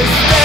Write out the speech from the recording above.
Stay